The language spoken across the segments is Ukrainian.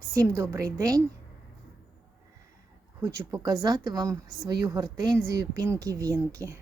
Всім добрий день. Хочу показати вам свою гортензію Пінкі Вінкі.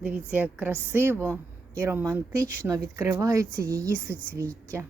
Дивіться, як красиво і романтично відкриваються її суцвіття.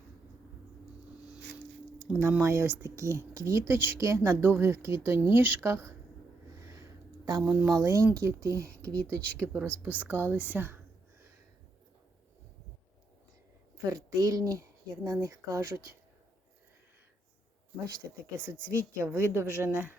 Вона має ось такі квіточки на довгих квітоніжках. Там он маленькі ті квіточки порозпускалися. Фертильні, як на них кажуть. Бачите, таке суцвіття видовжене.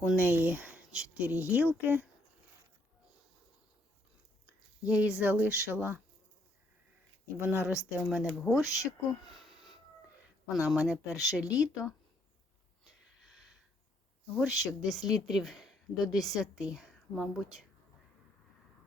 У неї чотири гілки. Я її залишила. І вона росте у мене в горщику. Вона у мене перше літо. Горщик десь літрів до 10, мабуть.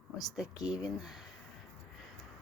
Ось такий він.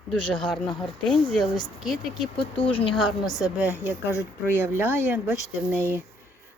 Дуже гарна гортензія, листки такі потужні, гарно себе, як кажуть, проявляє. Бачите, в неї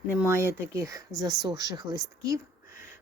немає таких засохших листків,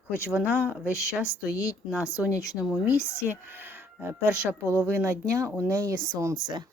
хоч вона весь час стоїть на сонячному місці. Е, Перша половина дня у неї сонце.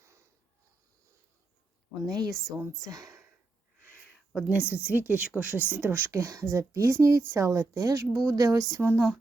У неї сонце. Одне суцвітячко щось трошки запізнюється, але теж буде ось воно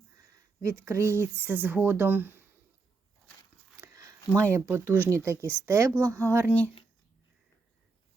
відкриється згодом. Має потужні такі стебла гарні.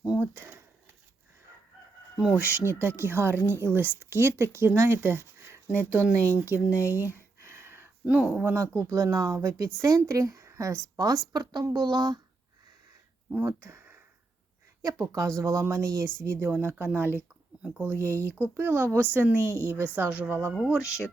От. Мощні такі гарні і листки такі, знаєте, не тоненькі в неї. Ну, вона куплена в епіцентрі, е, з паспортом була. От. Я показувала, в мене є відео на каналі, коли я її купила восени і висаджувала в горщик.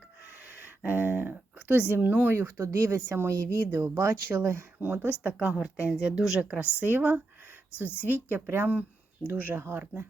Е, Хто зі мною, хто дивиться мої відео, бачили. От ось така гортензія. Дуже красива. Суцвіття прям дуже гарне.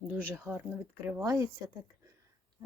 Дуже гарно відкривається так. е,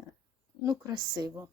Ну, красиво.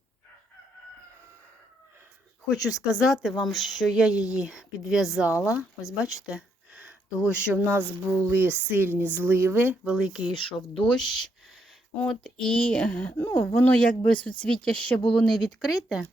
Хочу сказати вам, що я її підв'язала. Ось бачите, того, що в нас були сильні зливи, великий йшов дощ. От, і ну, воно якби суцвіття ще було не відкрите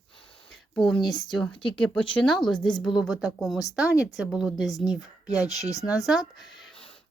повністю, тільки починалось, десь було в такому стані, це було десь днів 5-6 назад.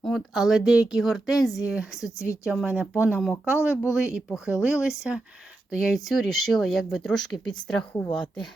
От, але деякі гортензії суцвіття в мене понамокали були і похилилися, то я і цю вирішила якби трошки підстрахувати.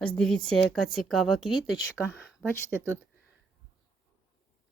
Ось дивіться, яка цікава квіточка. Бачите, тут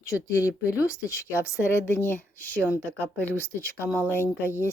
чотири пелюсточки, а всередині ще он така пелюсточка маленька є.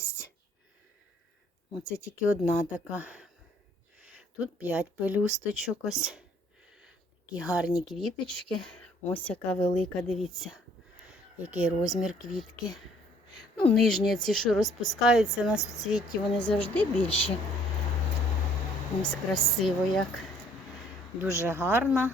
Оце тільки одна така. Тут п'ять пелюсточок ось. Такі гарні квіточки. Ось яка велика, дивіться, який розмір квітки. Ну, нижні ці, що розпускаються на суцвітті, вони завжди більші. Ось красиво як. Дуже гарна.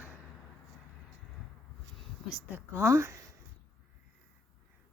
Ось така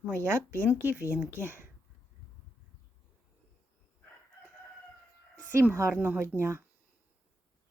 моя пінкі-вінкі. Всім гарного дня!